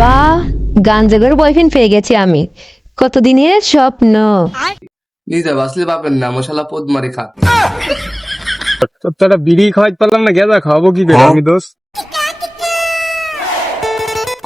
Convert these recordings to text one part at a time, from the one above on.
বা গাঞ্জাগর বয়ফ্রেন্ড পেয়ে গেছি আমি। কতদিনের স্বপ্ন? নিজে বাসলে পাবেন না মশলা পদ মারি খা তোরা বিড়ি খাওয়াইতে পারলাম না গেদা খাওয়াবো কি করে? আমি দোষ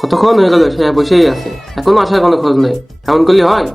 কতক্ষণ হয়ে গেল সে বসেই আছে? এখনও আসার কোনো খোঁজ নেই। এমন করলে হয়?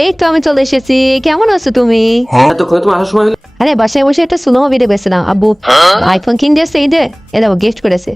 এই তো আমি চলে এসেছি। কেমন আছো তুমি? এতক্ষণে তোমার আসার সময় হলো। আরে বাসায় বসে একটা সুনো ভিডিও পেয়েছিলাম আব্বু? আইফোন কিন দিয়েছে এই দে এ দেখো গিফট করেছে।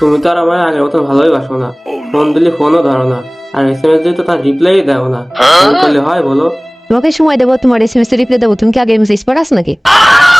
তুমি তো আর আমার আগের মতো ভালোই বাসো না। ফোন দিলে ফোনও ধরো না আর এস এম এস দিয়ে তো তার রিপ্লাই দাও না। এমন করলে হয় বলো। তোমাকে সময় দেবো তোমার এস এম এস রিপ্লাই দেবো। তুমি কি আগে এমএস স্মার্ট আছো নাকি?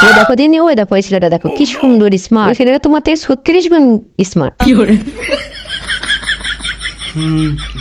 ও দেখো দিন ও দেখো এই ছেলেটা দেখো কি সুন্দর স্মার্ট ছেলেটা তোমার থেকে ছত্রিশ গুণ স্মার্ট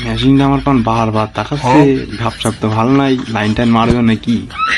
মেশিনটা আমার কোন বারবার তাকাচ্ছে ঘাপসাপ তো ভালো নাই লাইন টাইন মারবে নাকি?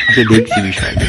আগে দেখছি বিষয়টা।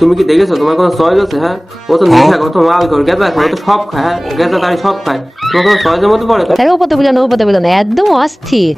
তুমি কি দেখেছ? তোমার কোনো চয়েস আছে হ্যাঁ? ও তো নিশা ও তো মাল করে গেঁদা খায় তো সব খায় হ্যাঁ? গেঁদা তারি সব খায়। তোমার কোনো চয়েসের মধ্যে পড়ে তো? তাহলে ও পথে বলো না ও পথে বলো না একদম অস্থির।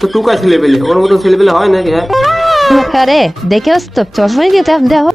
তো টুকায় ছেলে পেলে ওর মতন ছেলে পেলে হয় নাকি হ্যাঁ? আরে দেখে আসতো চশমা দিয়ে দেখো।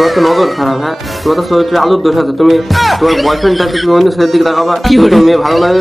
তোমার তো নজর খারাপ হ্যাঁ? তোমার তো চরিত্রে আলুর দোষ আছে। তুমি তোমার বয়ফ্রেন্ডটা তুমি অন্য ছেলের দিকে তাকাবা। কি মেয়ে ভালো লাগে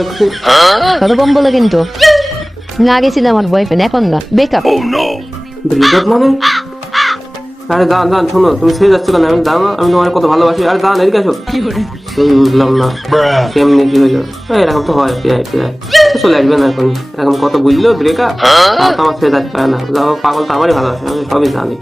কত কম বলে কিন্তু। না আগে ছিল আমার বয়ফ্রেন্ড এখন না। বেকআপ মানে? আরে দান দান শোনো তুমি ছেড়ে যাচ্ছ কেন? আমি জানো আমি তোমার কত ভালোবাসি। আরে দান এদিকে আসো। তুমি বুঝলাম না। কেমনি কি হইল এই, এরকম তো হয় প্রায় প্রায়। তো চলে আসবে না এখন। এরকম কত বুঝলো ব্রেকআপ তো আমার ছেড়ে যাচ্ছে পারে না। যাও পাগল তো আমারই ভালোবাসে আমি সবই জানি।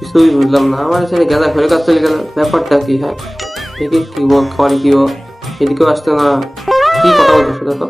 কিছুই বুঝলাম না। আমার ছেলে গেলা ঘরে কাজ চলে গেল। ব্যাপারটা কি হ্যাঁ? দেখি কি বল খাওয়ার কি ও এদিকেও আসতে না। কি কথা বলছো সেটা তো?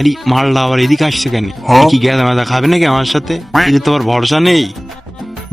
আরে মালটা আবার এদিকে আসছে কেন? কি গেদা মেদা খাবে নাকি আমার সাথে? এদের তো আবার ভরসা নেই।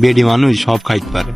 বেডি মানুষ, সব খাইতে পারে।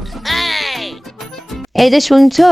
এই যে শুনছো?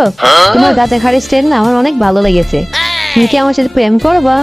তোমার গাতে খাড়ি স্টাইল না, আমার অনেক ভালো লেগেছে। তুমি কি আমার সাথে প্রেম করবা?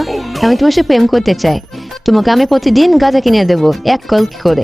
আমি তোমার সাথে প্রেম করতে চাই। তোমাকে আমি প্রতিদিন গাঁজা কিনে দেবো, এক কল করে?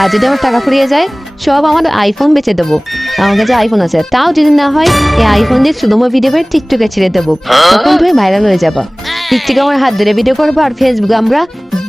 আর যদি আমার টাকা ফুরিয়ে যায়, সব আমার আইফোন বেচে দেবো। আমার কাছে আইফোন আছে। তাও যদি না হয়, এই আইফোন দিয়ে শুধু ভিডিও করে টিকটকে ছেড়ে দেবো। তখন তুমি ভাইরাল হয়ে যাবা। টিকটকে আমার হাত ধরে ভিডিও করব, আর ফেসবুকে আমরা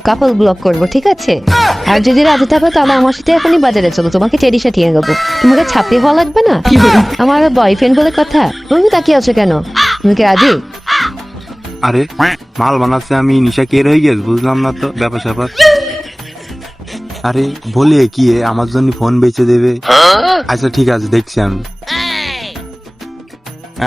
কাপল ব্লগ করব ঠিক আছে? আর যদি রাজি থাকো তাহলে আমার সাথে এখনই বাজারে চলো তোমাকে চেরি সাটিয়ে দেবো। তোমাকে ছাপড়ি হওয়া লাগবে না? আমার বয়ফ্রেন্ড বলে কথা তুমি তাকিয়ে আছো কেন? তুমি কি রাজি? আরে মাল বানাচ্ছে আমি নিশা কে হয়ে গেছে বুঝলাম না তো ব্যাপার স্যাপার। আরে বলে কি আমার জন্য ফোন বেচে দেবে। আচ্ছা ঠিক আছে দেখছি আমি।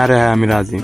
আরে হ্যাঁ আমি রাজি।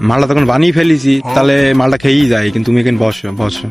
মালটা তখন বানিয়ে ফেলেছি তাহলে মালটা খেয়েই যায় কিন্তু তুমি এখানে বসো বসো।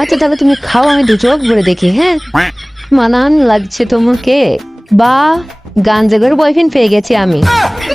আচ্ছা তাহলে তুমি খাও আমি দু চোখ ভরে দেখি হ্যাঁ? মানান লাগছে তোমাকে। বা গাঞ্জাগর বয়ফ্রেন্ড পেয়ে গেছি আমি।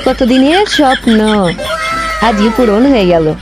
কতদিনের স্বপ্ন? আজই পূরণ হয়ে গেল।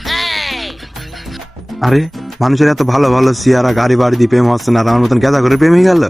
আরে মানুষের এত ভালো ভালো সিয়ারা গাড়ি বাড়ি দিয়ে প্রেম হচ্ছে না আর আমার মতন গেদা করে প্রেম হয়ে গেল।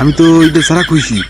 আমি তো এটা সারা খুশি।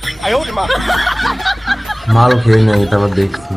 মাল খেয়ে নেই তারপর দেখছি।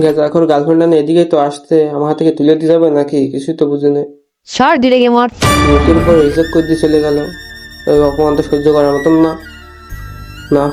ঠিক আছে এখন গার্লফ্রেন্ড না এদিকেই তো আসতে আমার হাত থেকে তুলে দিয়ে যাবে নাকি? কিছুই তো বুঝে নেই। সর দিলে গে মর মুখের উপর রিজেক্ট করে দিয়ে চলে গেল। ওই অপমান তো সহ্য করার মতন না। না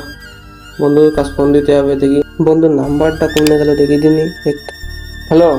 বন্ধুর কাছে ফোন দিতে হবে দেখি। বন্ধুর নাম্বারটা কমে গেল দেখি দিনই একটু হ্যালো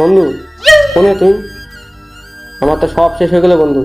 বন্ধু ফোনে তুমি? আমার তো সব শেষ হয়ে গেল বন্ধু।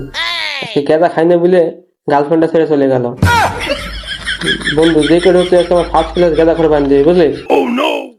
সে কেদা খাইনে বলে গার্লফ্রেন্ডটা ছেড়ে চলে গেল। বন্ধু যে করে হচ্ছে একটা আমার ফার্স্ট ক্লাস গেদা করে বানিয়ে দেবে বুঝলি?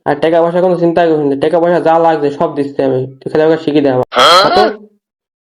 আর টাকা পয়সা কোনো চিন্তা করিস না। টাকা পয়সা যা লাগছে সব দিচ্ছি আমি। তুই খালি শিখিয়ে দে আমার।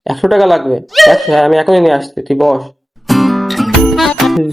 একশো টাকা লাগবে। একশো হ্যাঁ আমি এখনই নিয়ে আসছি। তুই বস।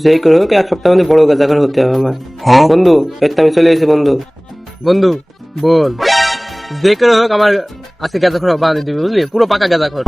যেই করে হোক এক সপ্তাহ মধ্যে বড় গাজা করে হতে হবে আমার। বন্ধু এর আমি চলে এসেছি বন্ধু। বন্ধু বল। যে করে হোক আমার আজকে গেঁদা খোরা বানিয়ে দিবি বুঝলি? পুরো পাকা গেঁদা খোর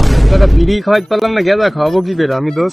বিড়ি খাওয়াইতে পারলাম না গেঁদা খাওয়াবো কি করে? আমি দোষ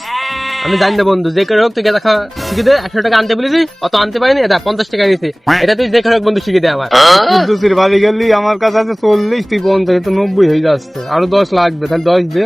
আমি জানি না বন্ধু যে করে হোক তুই গেঁদা খাওয়া শিখে দে একশো টাকা আনতে বলেছি অত আনতে পারিনি এটা পঞ্চাশ টাকা নিয়েছি এটা তুই যে করে হোক বন্ধু শিখে দে আমার কুদ্দুসির বাড়ি গেলি আমার কাছে আছে চল্লিশ তুই পঞ্চাশ তো নব্বই হয়ে যাচ্ছে। আরও দশ লাগবে তাহলে দশ দে।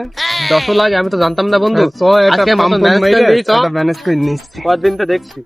দশও লাগে আমি তো জানতাম না বন্ধু। ম্যানেজ করে নিস কদিন তো দেখছি।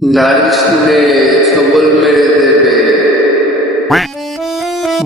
নারিশ মেরে দেবে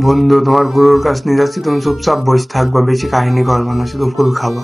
বন্ধু তোমার গুরুর কাছ নিয়ে যাচ্ছি তুমি চুপচাপ বসে থাকবা বেশি কাহিনী করবা না শুধু ফুল খাবা।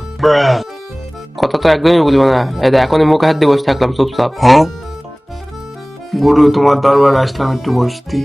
কথা তো একদমই বলব না। এটা এখনই মুখে হাত দিয়ে বসে থাকলাম চুপচাপ। গুরু তোমার দরবার আসলাম একটু বসতি।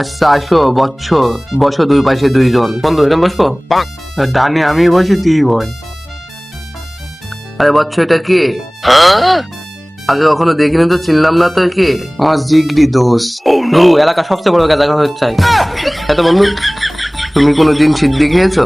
আচ্ছা আসো বচ্ছ বসো দুই পাশে দুইজন। বন্ধু এরকম বসবো? ডানে আমি বসি তুই বল। আরে বচ্ছ এটা কি? আগে কখনো দেখিনি তো চিনলাম না তো কে আমার জিগরি দোষ। গুরু এলাকা সবচেয়ে বড় গেজা হচ্ছে চাই এত বন্ধু তুমি কোনো দিন সিদ্ধি খেয়েছো?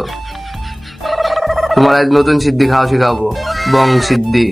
তোমার আজ নতুন সিদ্ধি খাওয়া শেখাবো। বং সিদ্ধি।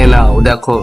এ নাও দেখো।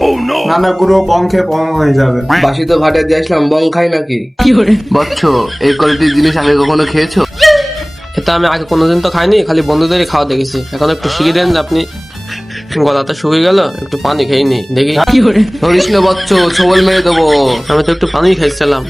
না। না গুরু পঙ্খে পং হয়ে যাবে। বাসি তো ভাটে দিয়ে আসলাম বং খাই নাকি? বচ্চ এই কোয়ালিটির জিনিস আগে কখনো খেয়েছো? এটা আমি আগে কোনোদিন তো খাইনি খালি বন্ধুদেরই খাওয়া দেখেছি। এখন একটু শিখিয়ে দেন যে আপনি গলাটা শুকিয়ে গেল একটু পানি খেয়ে নি দেখি। ধরিস না বচ্চ ছবল মেরে দেবো। আমি তো একটু পানি খাইছিলাম।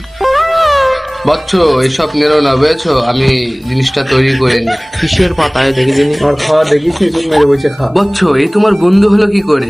বচ্চ এসব নেরো না বুঝেছ? আমি জিনিসটা তৈরি করে নি। কিসের পাতায় দেখি দিনি আমার খাওয়া দেখিস মেরে বসে খা। বচ্চ এই তোমার বন্ধু হলো কি করে?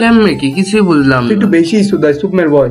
কেমনে কি? কিছুই বুঝলাম একটু বেশি সুদাই চুপ মেরে বল।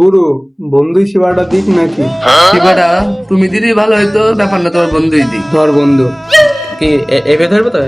গুরু বন্ধু সেবাটা দিক নাকি? শিবাটা তুমি দিদি ভালো হয়তো ব্যাপার না তোমার বন্ধুই দিক। তোর বন্ধু। কি এভাবে ধরবে তো?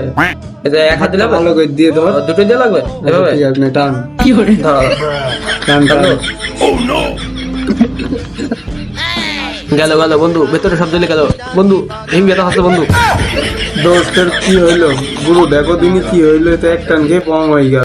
এই যে এক হাত দিলে? ভালো করে দিয়ে ধর ও, দুটো দিয়ে লাগবে? এভাবে? ঠিক আছে নে, টান। টান টান। গেল গেল বন্ধু ভেতরে সব দিলে গেল। বন্ধু এই বেতা হাসতে বন্ধু। দোস্তের কি হইল? গুরু দেখো দিনই কি হইল তো এক টান খেয়ে পং হয়ে গেল।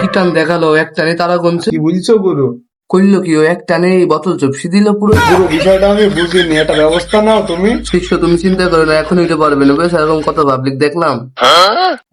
কি টান দেখাল এক টানে তারা গুনছে। কি বুঝছ গুরু? করল কি ও এক টানে এই বোতল চপসি দিল পুরো। গুরু বিষয়টা আমি বুঝিনি একটা ব্যবস্থা নাও তুমি। শিষ্য তুমি চিন্তা করো না এখন হইতে পারবে না। বেশ এরকম কত পাবলিক দেখলাম।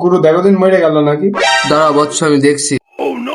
গুরু দেখো দিন মরে গেল নাকি? দাঁড়াও বৎস আমি দেখছি।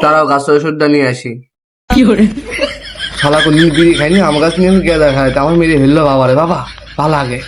দাঁড়াও গাছের ওষুধটা নিয়ে আসি। কি শালা কোন বিড়ি খাইনি আমার কাছে নিয়ে গিয়ে দেখায় আমার মেরে হেললো বাবা রে বাবা ভালো লাগে।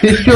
শিষ্য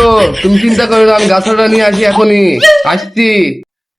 তুমি চিন্তা করো না আমি গাছটা নিয়ে আসি এখনই। আসছি।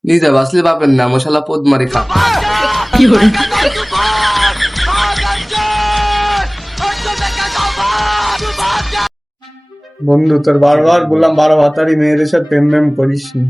নিজে বাসলে পাবেন না মশালা পদ মারি খা। বন্ধু তোর বারবার বললাম বারো হাতারি মেয়েদের সাথে প্রেম প্রেম করিস নি।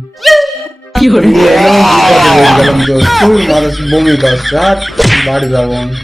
বমি পাস রাত বাড়ি যাব আমি।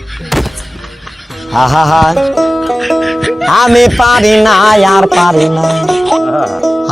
আমি পারি না আর পারি না।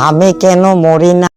আমি কেন মরি না?